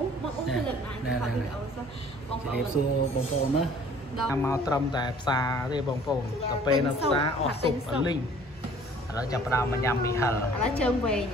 អូបងអូទៅលើកណាខោវីដេអូសោះបងប្ជំអូរាបនសួរបងប្អូនណាដល់តាមមកត្រឹមតែផ្សារទេបងប្អូនទៅពេលនៅផ្សារអស់សុបអលីងឥឡូវចាប់ផ្ដើមមកញ៉ាំមីហិលឥឡូវជើងវែង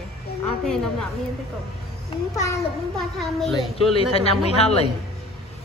អត់ទេនំណាមានទេកូននឹងប៉ាលោកនឹងប៉ាថាមីលេងជួយលេងថាញ៉ាំមីហិលលេង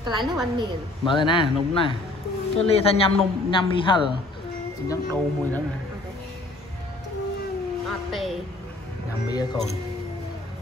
កន្លែងនោះអត់មានមើលណានំណាជួយលេងថាញ៉ាំនំញ៉ាំមីហិលអញ្ចឹងដូរមួយហ្នឹងណាអត់ទេញ៉ាំមីកូន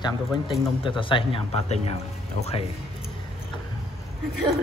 ចាំទៅវិញទិញនំទៅតសេះញ៉ាំប៉ាទិញហើយអូខេ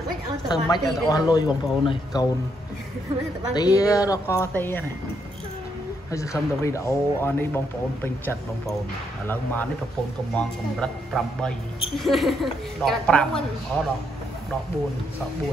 វិញអត់ធ្វើម៉េចឲ្យទៅអស់លុយបងប្អូនអើយកូនទៅបានទារកទេណាហើយសង្ឃឹមថាវីដេអូអស់នេះបងប្អូនពេញចិត្តបងប្អូនឥឡូវមកនេះប្រពន្ធកំងកម្រិត8ដក5អូដកដក4សក់4 4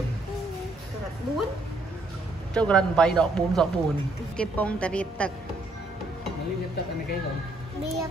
ចូលក្រិន8ដក4សក់4គេពងតារៀបទឹកនេះវាទឹកអានេះគេកូន បៀប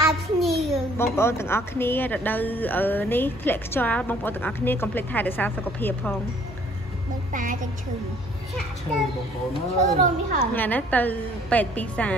អាចភ្ញៀវបងប្អូនទាំងអស់គ្នារដូវអឺនេះធ្លាក់ខ្យល់បងប្អូនទាំងអស់គ្នាកុំភ្លេចថែរក្សាសុខភាពផងបើតាចឹងឈឺឈឺបងប្អូនអឈឺរើងនេះហើថ្ងៃនេះទៅពេទ្យពីសាយ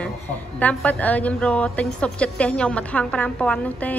តាមពិតអឺខ្ញុំរកទិញស៊ុបចិត្តផ្ទះខ្ញុំមួយថង5000នោះទេ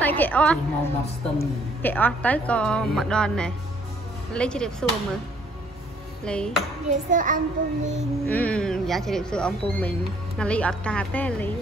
តែគេអស់មកមកស្ទឹងគេអស់ទៅក៏មកដល់ណែលេងជ្រាបសួរមើល លេងវាសើអំពូមីនអឺយ៉ាជ្រាបសួរអំពូមីងណាលីអត់កើតទេលី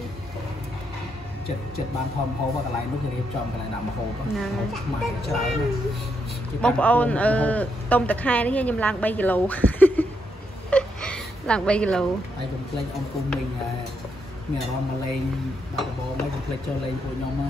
ចិត្តចិត្តបានធំហូបកន្លែងនោះគេរៀបចំកន្លែងដាក់មហូបហ្នឹងខ្មែរច្រើនណាស់បងប្អូនអឺតុំតខែនេះខ្ញុំឡើង3គីឡូឡើង3គីឡូហើយកុំភ្លេចអ៊ំពុំមីងហើយមានអារម្មណ៍មកលេងបាត់ដំបងហើយកុំភ្លេចចូលលេងពួកខ្ញុំណា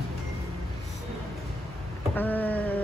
អើ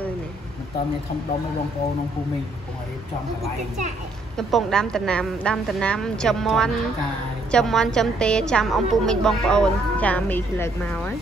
យនេះមិនតមានធំដុំទេបងប្អូនអ៊ំពុំមីងកំពុងរៀបចំកន្លែងចា ក់ កំពុងដាំតំណាំដាំតំណាំចំមន់ ការ ចំមន់ចំទេចាំអំពូមីងបងប្អូន ចាមីលើកមកហើយ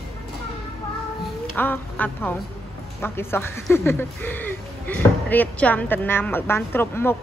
អូអត់ផងបោះគេសោះ រៀបចំតំណាំឲ្យបានគ្រប់មុខ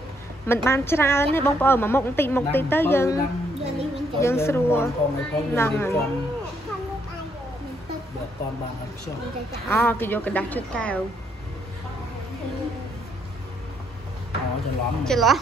មិនបានច្រើនទេបងប្អូនមួយមុខបន្តិចមុខតិចទៅយើង យកនេះវិញចា យើងស្រួល ហ្នឹង ហ្នឹងហើយ ហើយ ខាងនោះអាចមានទឹក បើអត់តាន់បានអត់ខ្ជិល មានតែចាក់ អូគេយកกระดาษជូតកែវ អូច្រឡំច្រឡំ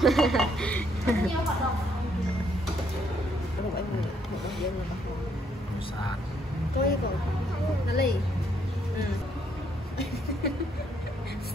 ស្អាតជួយបងណាលីអឺ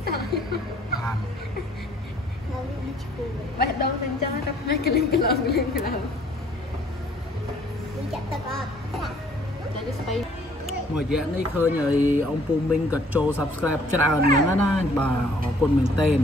បានហើយវាឈ្គូបេះដូងទៅចឹងតែផ្នែកកលឹងកលងកលឹងកលងវាចាក់ទឹកអត់ចាក់តែស្បៃមួយរយៈនេះឃើញឲ្យអ៊ំពូមីងក៏ចូល subscribe ច្រើនអញ្ចឹងណាបាទអរគុណមែនទែន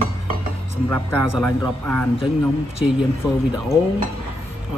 សម្រាប់ការឆ្លាញ់រាប់អានអញ្ចឹងខ្ញុំព្យាយាមធ្វើវីដេអូឲ្យ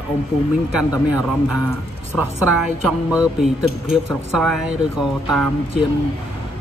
អ៊ំពូមីងកាន់តែមានអារម្មណ៍ថាស្រស់ស្រាយចង់មើលពីទស្សនវិជ្ជាស្រុកស្រែឬក៏តាមជា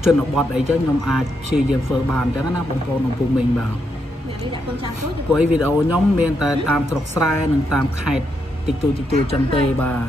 ជនបទអីចឹងខ្ញុំអាចព្យាយាមធ្វើបានអញ្ចឹងណាបងប្អូនអ៊ំពូមីងបាទអ្នកនេះដាក់កូនចាំតូចព្រោះឯវីដេអូខ្ញុំមានតែតាមស្រុកស្រែនិងតាមខេត្តតិចតួចតិចតួចចឹងទេបាទ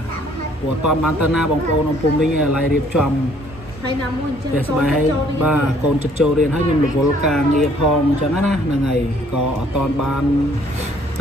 ព្រោះអត់ទាន់បានទៅណាបងប្អូនអ៊ំពូមីងឯងឡើយរៀបចំ ហើយណាមួយអញ្ចឹងតែស្បែកហើយបាទកូនចិត្តចូលរៀនហើយខ្ញុំរវល់ការងារផងអញ្ចឹងណាហ្នឹងហើយក៏អត់តន់បាន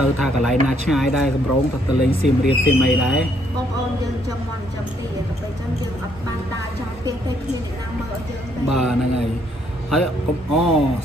ទៅថាកន្លែងណាឆ្ងាយដែរកម្រងទៅទៅលេងសៀមរាបសៀមអីដែរបងប្អូនយើងចាំមន់ចាំទីទៅពេលចឹងយើងអត់បានដើរចាំផ្ទះទៅគ្មានអ្នកណាមើលឲ្យយើងទេបាទហ្នឹងហើយហើយកុំអ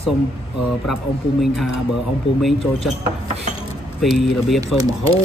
សូមអឺប្រាប់អ៊ំពូមីងថាបើអ៊ំពូមីងចូលចិត្តពីរបៀបធ្វើម្ហូ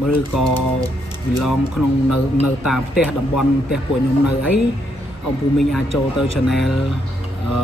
បឬក៏វិឡងក្នុងនៅនៅតាមផ្ទះតំបន់ផ្ទះពួកខ្ញុំនៅអី អ៊ំពូមីងអាចចូលទៅ channel អឺ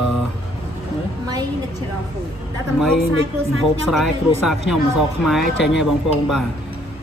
មីនិចច្រឡហ្វូដាក់តែមីមកនិស្រែចគ្រួសារម្ហូបស្រែគ្រួសារខ្ញុំអសរខ្មែរចេញហើយបងប្អូនបាទ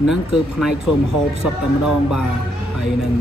ហ្នឹងគឺផ្នែកធ្វើម្ហូបសុទ្ធតែម្ដងបាទហើយនឹង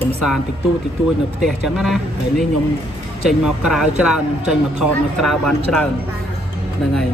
កំសាន្តតិចតួចតិចតួចនៅផ្ទះចឹងណាហើយនេះខ្ញុំចេញមកក្រៅច្រើនខ្ញុំចេញមកថតនៅក្រៅបានច្រើនហ្នឹងហើយ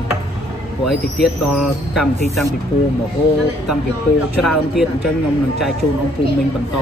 ព្រោះអីតិចទៀតដល់កម្មវិធីតាំងពីពូមហូបតាំងពីពូច្រើនទៀតអញ្ចឹងខ្ញុំនឹងចែកជូនអង្គពូមីងបន្ត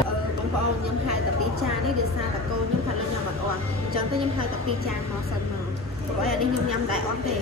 ពីរចានមកសិនមកព្រោះអីអានេះខ្ញុំញ៉ាំតែអត់ទេ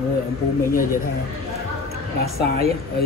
អូយអង្គពូមីងនិយាយថាបាសាយអី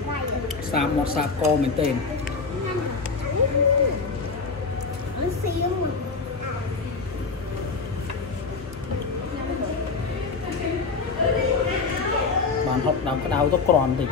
ឆ្លៃសាបមាត់សាបកមែនទេអត់សៀងបានហត់ដើមក្តៅទៅក្រំតិច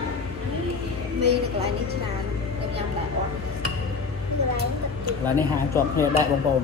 មីនៅកន្លែងនេះច្រើនខ្ញុំញ៉ាំតែអត់កន្លែងទឹកទឹកឡើយនេះហាងជាប់គ្នាដែរបងប្អូន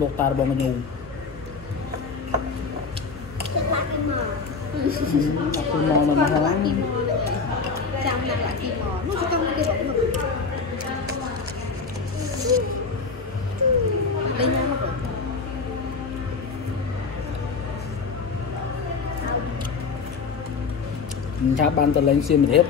លោកតារបស់មញូទឹកឡាក់ពីមកពីមកមកហ្នឹងចាំណាក់ឡាក់ពីមកនោះទៅមកគេមកលេងញ៉ាំមក mình tháp ban tờ lên xin mình hết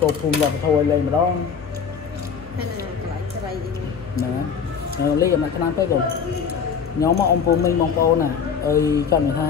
cho phun vào thôi lên mà đó nè. លេងម្ដងតែនៅកន្លែងស្រីអីនេះណានៅលេងអំណាចខ្លាំងពេកកូនខ្ញុំមកអ៊ំពូមីងបងប្អូនណាអើយគាត់និយាយថា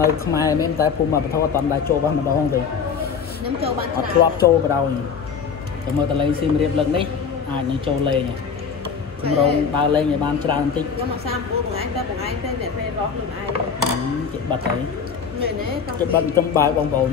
នៅខ្មែរមែនតែភូមិវប្បធម៌អត់បានដែរចូលបានម្ដងទេខ្ញុំចូលបានអត់ធ្លាប់ចូលក៏ដោយតែមើលតលេងសៀមរាបលើកនេះអាចនឹងចូលលេងឯងជំរងដើរលេងឲ្យបានច្រើនបន្តិចខ្ញុំមកសាមពូបងឯងទៅបងឯងទៅអ្នកពេលរស់ខ្លួនឯងហឹមជិះបាត់ហើយញ៉ៃនេះតាំងជិះបាត់ចំបើបងប្អូន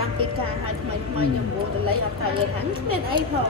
តាំងពីការឲ្យថ្មីថ្មីខ្ញុំពូទៅលេងអត់ទៅលើខាងមានអីផង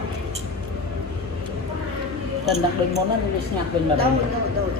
តែដាក់ដូចមុនណាវាស្ងាត់វិញមកដូដែររដូរដូរ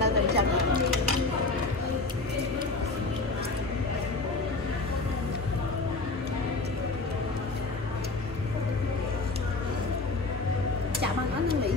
ដល់តែចាំអត់ចាក់បានអត់នឹងលី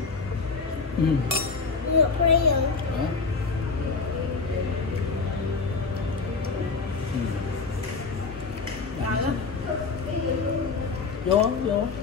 ហឹម Được rồi.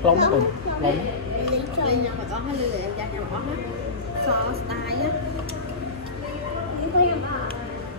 ដល់យក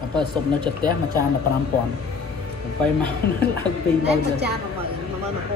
អំពើសុបនៅចិត្តផ្ទះមួយចានតែ5000អំពើមកឡើង2តែ000មួយទៀតចាន10000 11000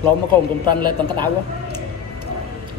ខ្លុំមកកុំកំតាន់លេបទាំងក្តៅហ៎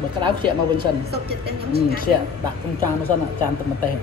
បើក្តៅខ្ជាក់មកវិញសិនសុកចិត្តតែខ្ញុំ Ừ, ឆ្ងាញ់ជាដាក់ក្នុងចានមកសិនអាចានទឹកម្ទេស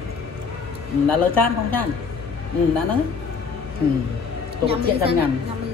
ណាលើចានក្នុងចានអឺណាហ្នឹងហឹមទុកជាចាំញ៉ាំញ៉ាំ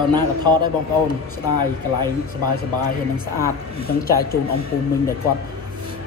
មីសិន តើណាក៏ថតដែរបងប្អូនស្ដាយកន្លែងសบายសบายហើយនឹងស្អាតអញ្ចឹងចែកជូនអំពូមិញដែលគាត់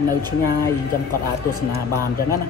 នៅឆ្ងាយអញ្ចឹងគាត់អាចទស្សនាបានអញ្ចឹងណា ខ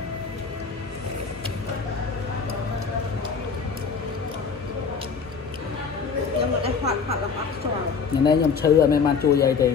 ្ញុំមិនដែរខាត់ខាត់របស់ខ្ជល់ ថ្ងៃនេះខ្ញុំឈឺអត់មានបានជួយអីទេ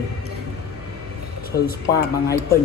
ឈឺស្ប៉ាមួយថ្ងៃពេញ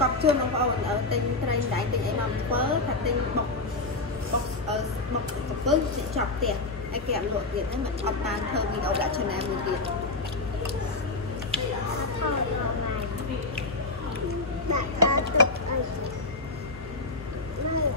កប់ជឿនបងប្អូនអឺទិញត្រីដៃទិញអីមកធ្វើថាទិញបុកបុកអឺបុកកំពឹសចាប់ផ្ទះ ហើយគេអត់លក់ទៀតហ្នឹងមិនអត់បានធ្វើវីដេអូដាក់ channel មួយទៀត Đại ca tục ấy. Này.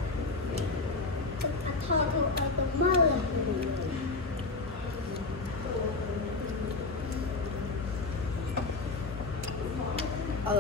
Tục à thò tục ở tục mơ. អឺ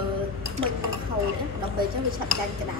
មិនវាខូចណាដល់ពេលចឹងវាឆាប់ចាញ់ក្តៅ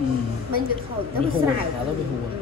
អឺមិនវាខូចទៅវាវាហួស្នរាវដល់ទៅវាហួន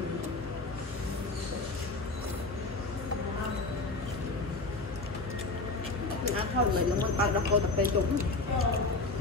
មិនអាចខូចមិនល្មម បាត់ដល់កោតទៅពេលជុំ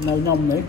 នៅខ្ញុំនេះ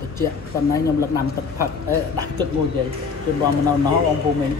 តិចប៉ុន្តែខ្ញុំលឹកដាំទឹកផឹកអេដាក់ទឹកមួយយាយជឿនបងមកនៅណោះបងភូមិមិញ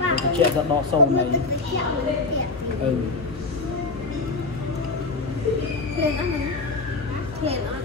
Phản តិ vào. ចទៅដកសូនហើយ Nó tự chẹo lên tiệt. អឺឃ្លានអស់ហ្នឹងឃ្លានអត់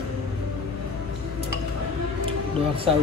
ដូចអត់សូវ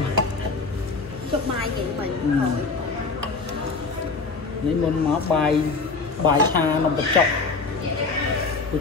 ជប់បាយគេមិញអឺខូចនេះមុនមកបាយបាយឆានំកញ្ចុក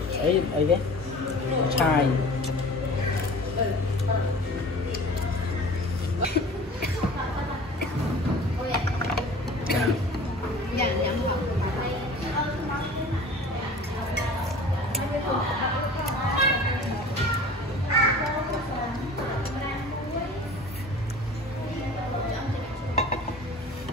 ពុជអីអីគេ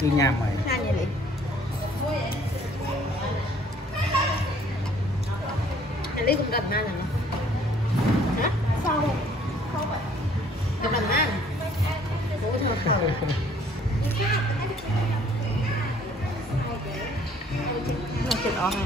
បើតែញ៉ាំគឺញ៉ាំហើយខាញ់នេះអានេះកម្រិតណាស់ហ្នឹងហ៎ Xong. កម្រិតណាស់អូធ្វើខោមកចិត្តអស់ហើ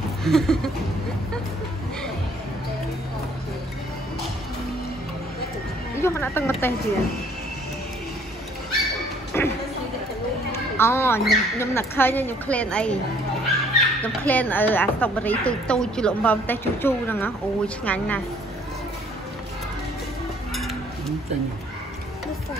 យអស់អត់យ៉ាអូហល់ណា Tất hơi. ទឹកហឹរតិចតិចញ៉ាំមកកូនពៅយកមកដាក់ទឹកម្ទេសទៀតអូខ្ញុំខ្ញុំនឹកឃើញហើយខ្ញុំឃ្លានអីខ្ញុំឃ្លានអឺអាស្តុបបេរីទូចទូចជ្រលក់បំម្ទេសជូរជូរហ្នឹងហ៎អូយឆ្ងាញ់ណាស់ទិញ Đi xong.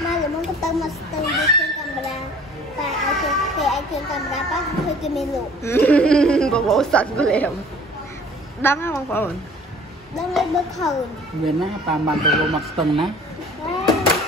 Mà là mong có tâm mà từ đi trên camera. Tại ai trên thì ai trên camera bắt hơi cái mê lụ. បងប្អូនសត្វក្លៀមដឹងហ៎បងប្អូន Đang lên bước hờn. មានណាតាមបានទៅមកស្ទឹងណា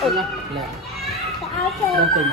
អឺណាលែ Tại ai trên ដល់ទិញ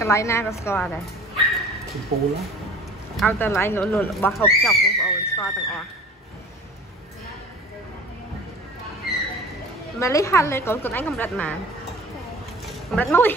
កន្លែងណាក៏ស្គាល់ដែរចំពូលឲ្យតែកន្លែងលក់លក់របស់ហូបចុកបងប្អូនស្គាល់ទាំងអស់ ម៉ាលីហាល់លេកូនកូនឯងកម្រិតណាកម្រិតមួយ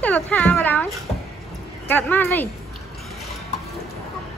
តែទៅថាមកដល់កាត់មកលី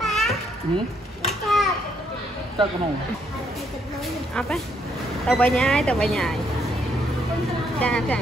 ហឹមចាទឹកក្នុងអត់ទេទៅវិញហើយទៅវិញហើយចាចា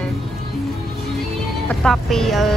បន្ទាប់ពីអឺ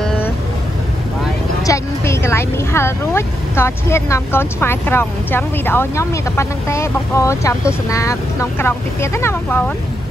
បាយចេញពីកន្លែងមីហិលរួចក៏ឆ្លៀតនាំកូនឆ្វាយក្រុងអញ្ចឹងវីដេអូខ្ញុំមានតែប៉ុណ្្នឹងទេបងប្អូនចាំទស្សនាក្នុងក្រុងទៀតទៀតណាបងប្អូននេះ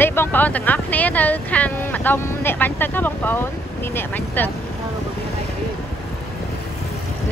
đây បងប្អូនទាំងអស់គ្នានៅ ខាងម្ដុំអ្នកបាញ់ទឹកហ៎បងប្អូនមានអ្នកបាញ់ទឹក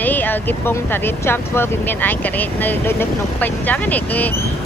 នេះអឺគេពងតែរៀបចំធ្វើវាមានឯករាជ្យនៅដូចនៅក្នុងពេញអញ្ចឹងនេះគេ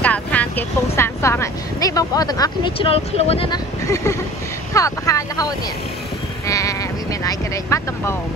កាលឋានគេពងសាងសង់ហើយនេះបងប្អូនទាំងអស់គ្នាជ្រុលខ្លួនណាណាថតបង្ហាញរហូតនេះអាវាមានឯករាជ្យបាត់ដំបង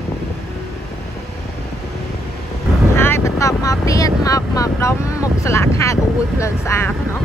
ហើយបន្តមកទៀតមកមកដុំមុខសាលាខេត្តអូយភ្លើងស្អាតណោះ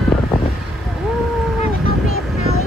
អូ អត់រៀបហើយ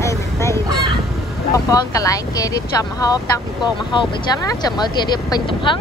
អឺអីមែនទេ បងប្អូនកន្លែងគេរៀបចំម្ហូបតាំងពីពងម្ហូបអញ្ចឹងណាចាំមើលគេរៀបពេញទំហឹង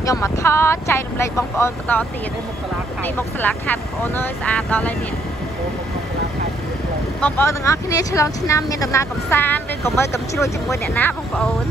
ខ្ញុំមកថតចែករំលែកបងប្អូនបន្តទៀតនេះមុខសាលាខេនេះត្តមុខសាលាខេត្តបងប្អូនអើយស្អាតដល់ហើយនេះអូមុខសាលាខេត្តជាផ្លូវបងប្អូនទាំងអស់គ្នាឆ្លងឆ្នាំមានដំណើរកំសាន្តឬក៏មើលកំជ្រួចជាមួយអ្នកណាបងប្អូន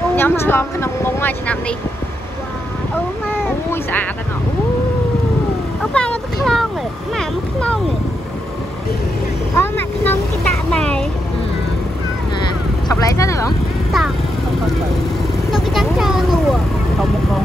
ខ្ញុំឆ្លងក្នុងមុងហើយឆ្នាំនេះអូម៉ាអូយស្អាតណាស់អូអូប៉ាមកខ្នងម៉ាមកខ្នងអូមកខ្នងគេដាក់ដែរ ណាឆប់លេងទៅណាបងតោះទៅទៅលោកគេចាំ chờ នោះទៅមុខនោះ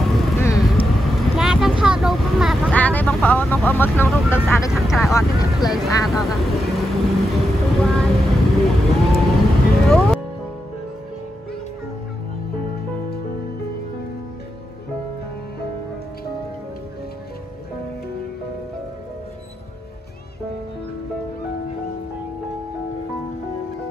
ណាចាំថតរូបមកស្អាតទេបងប្អូនបងប្អូនមើលក្នុងរូបទៅស្អាតដូចខាងក្រៅអត់ទេអ្នកភ្លើងស្អាតអត់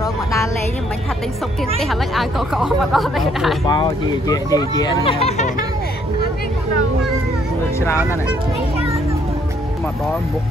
រងមកដើរលេងមិនបាញ់ថាទិញសុកគេទេឥឡូវឲ្យកកមកដល់នេះដែរបោជាជាជាជាហ្នឹងបងប្អូនមើលច្រើនណាស់នេះមកដល់មុខ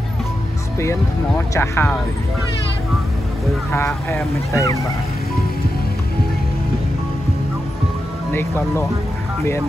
ស្ពានថ្មចាស់ហើយគឺថាអែមមែនតើបាទនេះក៏លក់មាន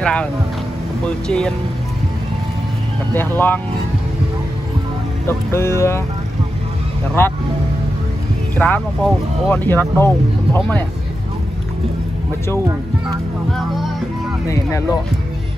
ច្រើនអំពើជៀនប្រទេសឡង់ទឹកដឿចរ៉ាត់ ច្រើនបងប្អូនអូនេះចរ៉ាត់ដូងធំៗណានេះមកជូរនេះអ្នកលក់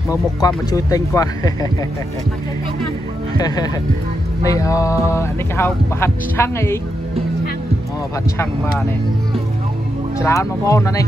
មើលមុខគាត់មកជួយទិញគាត់នេះអឺអានេះគេហៅប្រហាត់ឆាំងអីអូប្រហាត់ឆាំងបាទនេះច្រើនបងប្អូនណានេះ